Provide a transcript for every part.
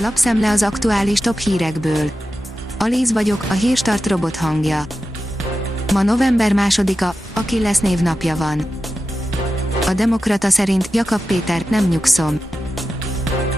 Lapszemle az aktuális top hírekből. Alíz vagyok, a hírstart robot hangja. Ma november másodika, Achilles névnapja van. A Demokrata szerint Jakab Péter, nem nyugszom.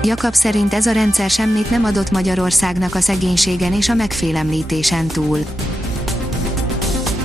Jakab szerint ez a rendszer semmit nem adott Magyarországnak a szegénységen és a megfélemlítésen túl.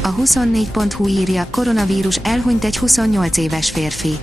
A 24.hu írja, koronavírus elhunyt egy 28 éves férfi.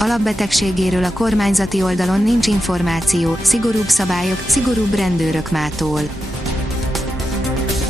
Alapbetegségéről a kormányzati oldalon nincs információ, szigorúbb szabályok, szigorúbb rendőrök mától.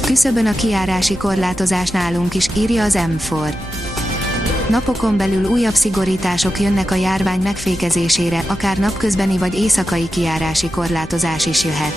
Küszöbön a kiárási korlátozás nálunk is, írja az M4. Napokon belül újabb szigorítások jönnek a járvány megfékezésére, akár napközbeni vagy éjszakai kiárási korlátozás is jöhet.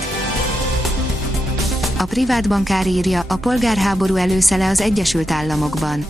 A privát bankár írja, a polgárháború előszele az Egyesült Államokban.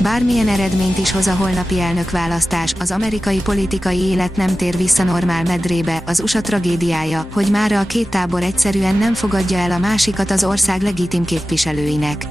Bármilyen eredményt is hoz a holnapi elnökválasztás, az amerikai politikai élet nem tér vissza normál medrébe, az USA tragédiája, hogy mára a két tábor egyszerűen nem fogadja el a másikat az ország legitim képviselőinek.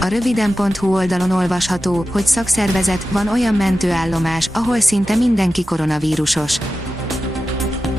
A röviden.hu oldalon olvasható, hogy szakszervezet, van olyan mentőállomás, ahol szinte mindenki koronavírusos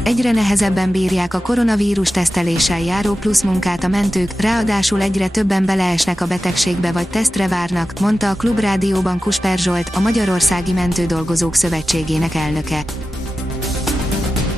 egyre nehezebben bírják a koronavírus teszteléssel járó plusz munkát a mentők, ráadásul egyre többen beleesnek a betegségbe vagy tesztre várnak, mondta a Klubrádióban Kusper Zsolt, a Magyarországi Mentődolgozók Szövetségének elnöke.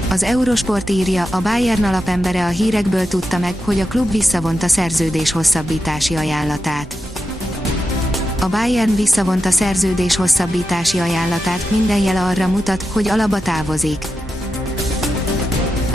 Az Eurosport írja, a Bayern alapembere a hírekből tudta meg, hogy a klub visszavonta szerződés hosszabbítási ajánlatát. A Bayern visszavonta szerződés hosszabbítási ajánlatát, minden jele arra mutat, hogy alaba távozik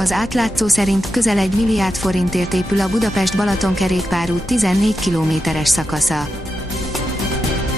az átlátszó szerint közel egy milliárd forintért épül a Budapest-Balaton kerékpárút 14 kilométeres szakasza.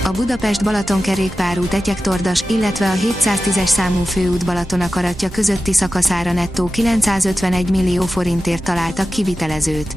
A Budapest-Balaton kerékpárút Etyek-Tordas, illetve a 710-es számú főút Balaton akaratja közötti szakaszára nettó 951 millió forintért találtak kivitelezőt.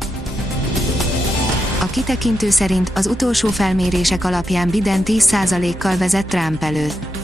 A kitekintő szerint az utolsó felmérések alapján Biden 10%-kal vezet Trump előtt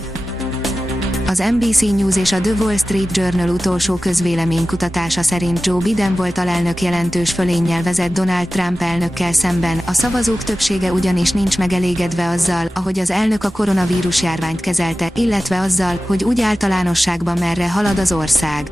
az NBC News és a The Wall Street Journal utolsó közvéleménykutatása szerint Joe Biden volt alelnök jelentős fölénnyel vezet Donald Trump elnökkel szemben, a szavazók többsége ugyanis nincs megelégedve azzal, ahogy az elnök a koronavírus járványt kezelte, illetve azzal, hogy úgy általánosságban merre halad az ország.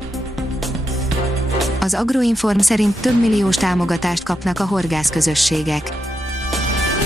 Az Agroinform szerint több milliós támogatást kapnak a horgászközösségek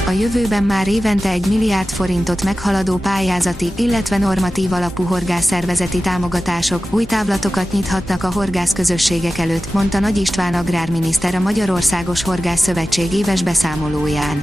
a jövőben már évente egy milliárd forintot meghaladó pályázati, illetve normatív alapú horgászszervezeti támogatások új táblatokat nyithatnak a horgászközösségek előtt, mondta Nagy István agrárminiszter a Magyarországos Horgász Szövetség éves beszámolóján.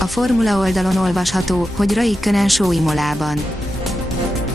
A Formula oldalon olvasható, hogy Raikkonen sóimolában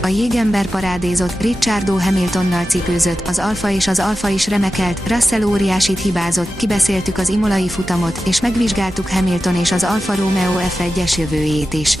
a jégember parádézott, Ricciardo Hamiltonnal cipőzött, az Alfa és az Alfa is remekelt, Russell óriásit hibázott, kibeszéltük az imolai futamot, és megvizsgáltuk Hamilton és az Alfa Romeo F1-es jövőjét is.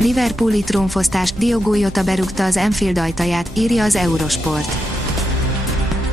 Liverpooli trónfosztás, Diogo Jota berúgta az Enfield ajtaját, írja az Eurosport.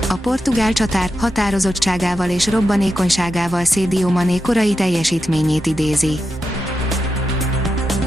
A portugál csatár határozottságával és robbanékonyságával Szédió Mané korai teljesítményét idézi.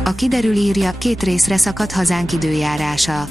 A kiderül írja, két részre szakadt hazánk időjárása.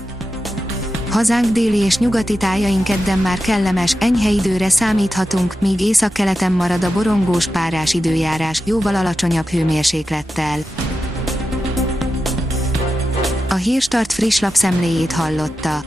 Hazánk déli és nyugati tájaink kedden már kellemes, enyhe időre számíthatunk, míg északkeleten marad a borongós párás időjárás, jóval alacsonyabb hőmérséklettel. A Hírstart friss lapszemléjét hallotta.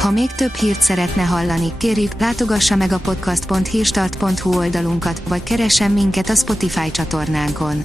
Ha még több hírt szeretne hallani, kérjük, látogassa meg a podcast.hírstart.hu oldalunkat, vagy keressen minket a Spotify csatornánkon